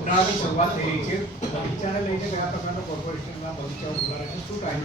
ઉનાળાની શરૂઆત થઈ રહી છે. બગીચાને લઈને કયા પ્રકારના કોર્પોરેશનના બગીચાઓ ખુલ્લા છે, શું ટાઈમ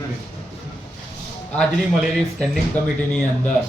આજની મળેલી સ્ટેન્ડિંગ કમિટીની અંદર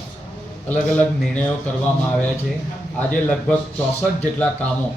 અલગ અલગ નિર્ણયો કરવામાં આવ્યા છે. આજે લગભગ ચોસઠ જેટલા કામો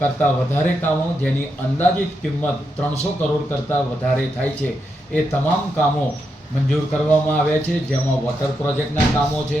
કરતાં વધારે કામો જેની અંદાજિત કિંમત ત્રણસો કરોડ કરતાં વધારે થાય છે. એ તમામ કામો મંજૂર કરવામાં આવ્યા છે. જેમાં વોટર પ્રોજેક્ટના કામો છે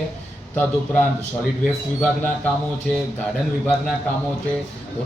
તદુપરાંત સોલિડ વેસ્ટ વિભાગના કામો છે ગાર્ડન વિભાગના કામો છે,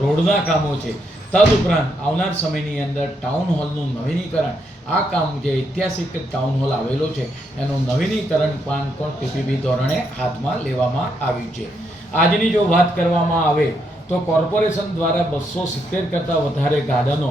રોડના કામો છે. તદુપરાંત આવનાર સમયની અંદર ટાઉન હોલનું નવીનીકરણ, આ કામ જે ઐતિહાસિક ટાઉન હોલ આવેલો છે, એનું નવીનીકરણ પણ પણ પીપીબી ધોરણે હાથમાં લેવામાં આવ્યું છે. આજની જો વાત કરવામાં આવે, તો કોર્પોરેશન દ્વારા બસો સિત્તેર કરતાં વધારે ગાર્ડનો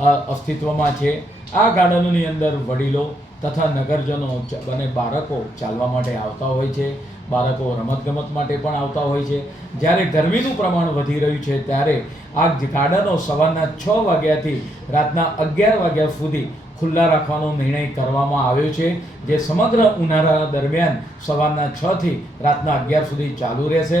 અસ્તિત્વમાં છે. આ ગાર્ડનોની અંદર વડીલો તથા નગરજનો અને બાળકો ચાલવા માટે આવતા હોય છે. બાળકો રમતગમત માટે પણ આવતા હોય છે. જ્યારે ગરમીનું પ્રમાણ વધી રહ્યું છે, ત્યારે આ ગાર્ડનો સવારના છ વાગ્યાથી રાતના અગિયાર વાગ્યા સુધી ખુલ્લા રાખવાનો નિર્ણય કરવામાં આવ્યો છે, જે સમગ્ર ઉનાળા દરમિયાન સવારના છથી રાતના અગિયાર સુધી ચાલુ રહેશે.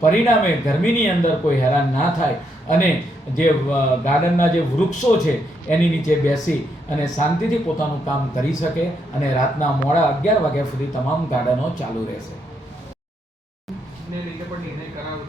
પરિણામે ગરમીની અંદર કોઈ હેરાન ના થાય અને જે ગાર્ડનના જે વૃક્ષો છે, એની નીચે બેસી અને શાંતિથી પોતાનું કામ કરી શકે અને રાતના મોડા અગિયાર વાગ્યા સુધી તમામ ગાર્ડનો ચાલુ રહેશે. ને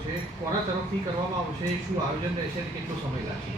છે. કોના તરફથી કરવામાં આવશે? શું આયોજન રહેશે? કેટલો સમય લાગશે?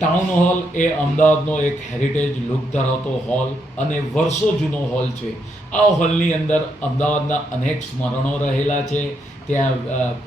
ટાઉન હોલ એ અમદાવાદનો એક હેરિટેજ લુક ધરાવતો હોલ અને વર્ષો જૂનો હોલ છે. આ હોલની અંદર અમદાવાદના અનેક સ્મરણો રહેલા છે. ત્યાં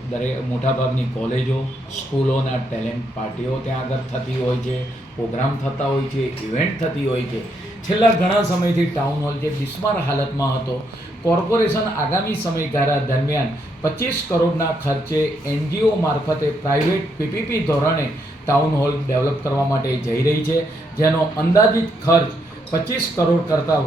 દરેક મોટાભાગની કોલેજો સ્કૂલોના ટેલેન્ટ પાર્ટીઓ ત્યાં આગળ થતી હોય છે, પ્રોગ્રામ થતા હોય છે ઇવેન્ટ થતી હોય છે. છેલ્લા ઘણા સમયથી ટાઉન હોલ જે બિસ્માર હાલતમાં હતો કોર્પોરેશન આગામી સમયગાળા દરમિયાન પચીસ કરોડના ખર્ચે એનજીઓ મારફતે પ્રાઇવેટ પીપીપી ધોરણે ટાઉન હોલ ડેવલપ કરવા માટે જઈ રહી છે, જેનો અંદાજિત ખર્ચ પચીસ કરોડ કરતાં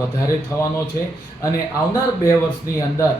વધારે થવાનો છે અને આવનાર બે વર્ષની અંદર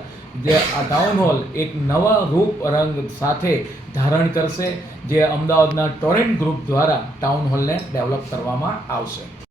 જે આ ટાઉન હોલ એક નવા રૂપ રંગ સાથે ધારણ કરશે, જે અમદાવાદના ટોરેન્ટ ગ્રુપ દ્વારા ટાઉન હોલને ડેવલપ કરવામાં આવશે.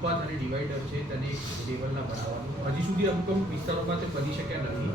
ફૂટપાથ અને ડિવાઈડર છે તેને લેવલના બનાવવાનું. હજી સુધી અમુક વિસ્તારોમાં તે બની શક્યા નથી.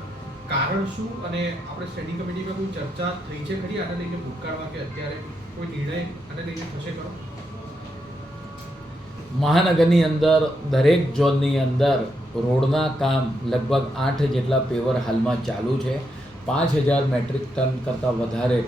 કારણ શું? અને આપણે સ્ટેન્ડિંગ કમિટીમાં કોઈ ચર્ચા થઈ છે ખરી? આને લઈને ભૂતકાળમાં કે અત્યારે કોઈ નિર્ણય આને લઈને થશે ખરો? મહાનગરની અંદર, દરેક ઝોનની અંદર રોડના કામ લગભગ આઠ જેટલા પેવર હાલમાં ચાલુ છે. પાંચ હજાર મેટ્રિક ટન કરતાં વધારે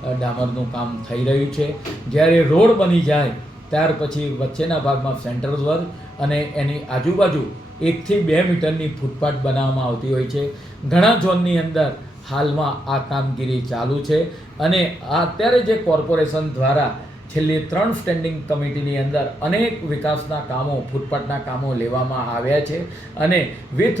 ડામરનું કામ થઈ રહ્યું છે. જ્યારે રોડ બની જાય ત્યાર પછી વચ્ચેના ભાગમાં સેન્ટર વર્ગ અને એની આજુબાજુ એકથી બે મીટરની ફૂટપાથ બનાવવામાં આવતી હોય છે. ઘણા ઝોનની અંદર હાલમાં આ કામગીરી ચાલુ છે અને અત્યારે જે કોર્પોરેશન દ્વારા છેલ્લી ત્રણ સ્ટેન્ડિંગ કમિટીની અંદર અનેક વિકાસના કામો, ફૂટપાથના કામો લેવામાં આવ્યા છે અને વિથ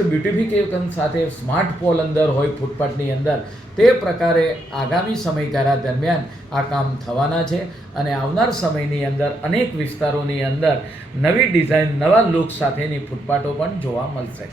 બ્યુટિફિકેશન સાથે સ્માર્ટ પોલ અંદર હોય ફૂટપાથની અંદર, તે પ્રકારે આગામી સમયગાળા દરમિયાન આ કામ થવાના છે અને આવનાર સમયની અંદર અનેક વિસ્તારોની અંદર નવી ડિઝાઇન નવા લુક સાથેની ફૂટપાથો પણ જોવા મળશે.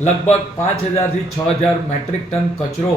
લગભગ પાંચ હજારથી છ હજાર મેટ્રિક ટન કચરો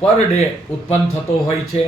પર ડે ઉત્પન્ન થતો હોય છે.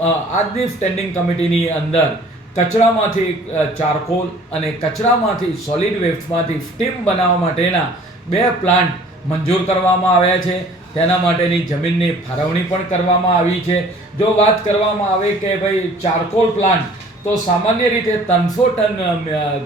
આજની સ્ટેન્ડિંગ કમિટીની અંદર કચરામાંથી ચારકોલ અને કચરામાંથી સોલિડ વેસ્ટમાંથી સ્ટીમ બનાવવા માટેના બે પ્લાન્ટ મંજૂર કરવામાં આવ્યા છે. તેના માટેની જમીનની ફાળવણી પણ કરવામાં આવી છે. જો વાત કરવામાં આવે કે ભાઈ ચારકોલ પ્લાન્ટ તો સામાન્ય રીતે ત્રણસો ટન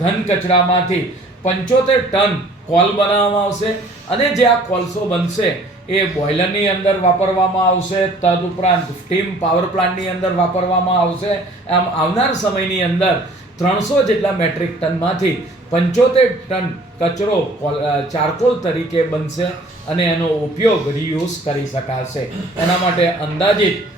ઘન કચરામાંથી પંચોતેર ટન કોલ બનાવવામાં આવશે અને જે આ કોલસો બનશે એ બોઇલરની અંદર વાપરવામાં આવશે, તદુપરાંત સ્ટીમ પાવર પ્લાન્ટની અંદર વાપરવામાં આવશે. આમ આવનાર સમયની અંદર ત્રણસો જેટલા મેટ્રિક ટનમાંથી પંચોતેર ટન કચરો કોલ- ચારકોલ તરીકે બનશે અને એનો ઉપયોગ રીયુઝ કરી શકાશે. એના માટે અંદાજિત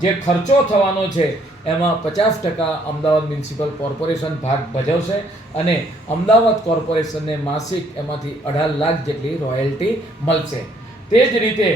જે ખર્ચો થવાનો છે, એમાં પચાસ ટકા અમદાવાદ મ્યુનિસિપલ કોર્પોરેશન ભાગ ભજવશે અને અમદાવાદ કોર્પોરેશનને માસિક એમાંથી અઢાર લાખ જેટલી રોયલ્ટી મળશે. તે જ રીતે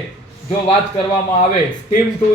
જો વાત કરવામાં આવે સ્ટીમ ટુ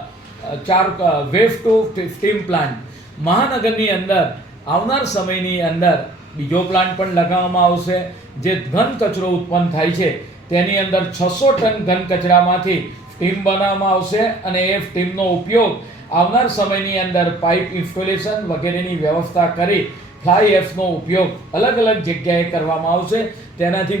ચાર વેવ ટુ સ્ટીમ પ્લાન્ટ મહાનગરની અંદર, આવનાર સમયની અંદર બીજો પ્લાન્ટ પણ લગાવવામાં આવશે. જે ઘન કચરો ઉત્પન્ન થાય છે, તેની અંદર છસો ટન ઘન કચરામાંથી સ્ટીમ બનાવવામાં આવશે અને એ સ્ટીમનો ઉપયોગ આવનાર સમયની અંદર પાઇપ ઇન્સ્ટોલેશન વગેરેની વ્યવસ્થા કરી ફ્લાય એફનો ઉપયોગ અલગ અલગ જગ્યાએ કરવામાં આવશે. તેનાથી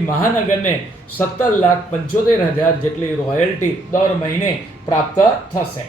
મહાનગરને સત્તર લાખ પંચોતેર હજાર જેટલી રોયલ્ટી દર મહિને પ્રાપ્ત થશે.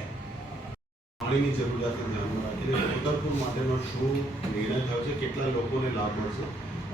પાણીની જરૂરિયાતને ધ્યાનમાં રાખીને છોતરપુર માટેનો શું નિર્ણય થયો છે? કેટલા લોકોને લાભ મળશે?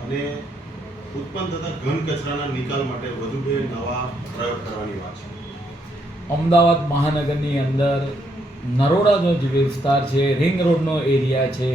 અને ઉત્પન્ન થતા ઘન કચરાના નિકાલ માટે વધુ બે નવા પ્રયોગ કરવાની વાત છે. અમદાવાદ મહાનગરની અંદર નરોડાનો જે વિસ્તાર છે રિંગ રોડનો એરિયા છે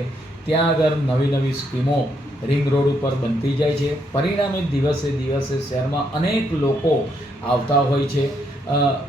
ત્યાં આગળ નવી નવી સ્કીમો રિંગ રોડ ઉપર બનતી જાય છે. પરિણામે દિવસે દિવસે શહેરમાં અનેક લોકો આવતા હોય છે.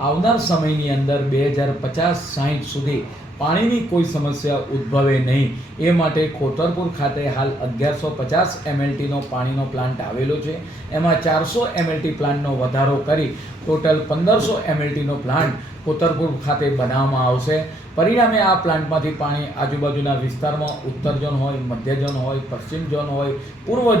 આવનાર સમયની અંદર બે હજાર પચાસ સાહીઠ સુધી પાણીની કોઈ સમસ્યા ઉદ્ભવે નહીં. એ માટે ખોતરપુર ખાતે હાલ અગિયારસો પચાસ એમએલટીનો પાણીનો પ્લાન્ટ આવેલો છે. એમાં ચારસો એમએલટી પ્લાન્ટનો વધારો કરી ટોટલ પંદરસો એમએલટીનો પ્લાન્ટ કોતરપુર ખાતે બનાવવામાં આવશે. પરિણામે આ પ્લાન્ટમાંથી પાણી આજુબાજુના વિસ્તારમાં ઉત્તર ઝોન હોય, મધ્ય ઝોન હોય, પશ્ચિમ ઝોન હોય, પૂર્વ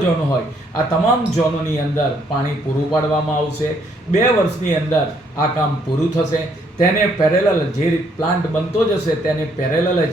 ઝોન હોય, આ તમામ ઝોનોની અંદર પાણી પૂરું પાડવામાં આવશે. બે વર્ષની અંદર આ કામ પૂરું થશે. તેને પેરેલલ જે પ્લાન્ટ બનતો જશે તેને પેરેલલ જ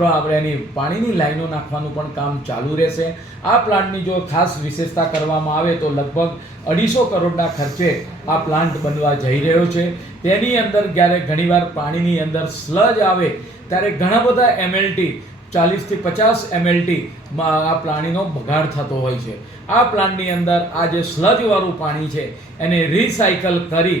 આપણે એની પાણીની લાઈનો નાખવાનું પણ કામ ચાલુ રહેશે. આ પ્લાન્ટની જો ખાસ વિશેષતા કરવામાં આવે તો લગભગ અઢીસો કરોડના ખર્ચે આ પ્લાન્ટ બનવા જઈ રહ્યો છે. તેની અંદર જ્યારે ઘણીવાર પાણીની અંદર સ્લજ આવે, ત્યારે ઘણા બધા એમએલટી ચાલીસથી પચાસ એમએલટીમાં આ પ્લાણીનો બગાડ થતો હોય છે. આ પ્લાન્ટની અંદર આ જે સ્લજવાળું પાણી છે, એને રિસાયકલ કરી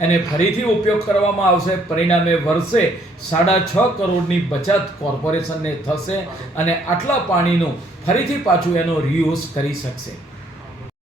એને ફરીથી ઉપયોગ કરવામાં આવશે. પરિણામે વર્ષે સાડા છ કરોડની બચત કોર્પોરેશનને થશે અને આટલા પાણીનું ફરીથી પાછું એનો રીયુઝ કરી શકશે.